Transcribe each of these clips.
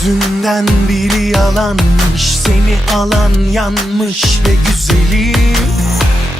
sözünden biri yalanmış Seni alan yanmış ve güzelim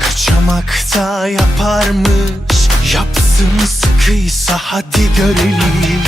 Kaçamakta yaparmış. Yapsın sıkıysa hadi görelim.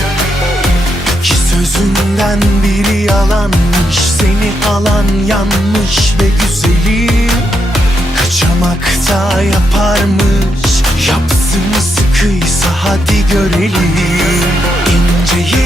Ki sözünden biri yalanmış Seni alan yanmış ve güzelim Kaçamakta yaparmış. Yapsın sıkıysa hadi görelim. İnce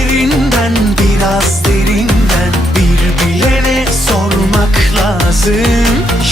lazım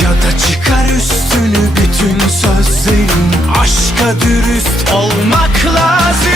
Ya da çıkar üstünü bütün sözlerin. Aşka dürüst olmak lazım.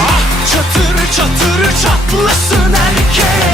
Ah, Çatır çatır çatlasın herkes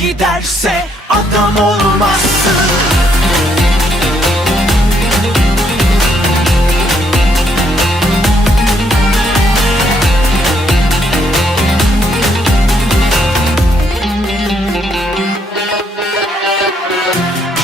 giderse adam olmazsın.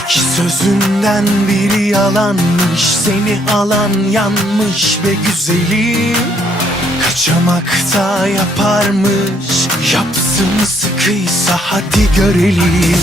İki sözünden biri yalanmış Seni alan yanmış ve güzelim Kaçamakta yaparmış Yapsın sıkıysa hadi görelim.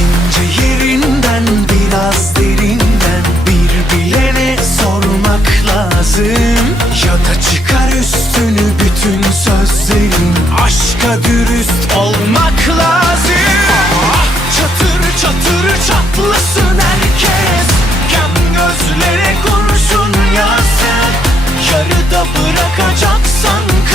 İnce yerinden biraz derinden Bir bilene sormak lazım. Ya da çıkar üstünü bütün sözlerin. Aşka dürüst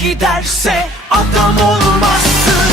giderse adam olmazsın.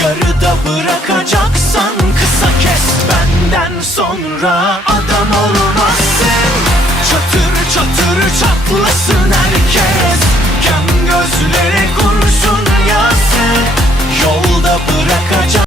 Yarıda bırakacaksan kısa kes Benden sonra adam olmazsın. Çatır çatır çatlasın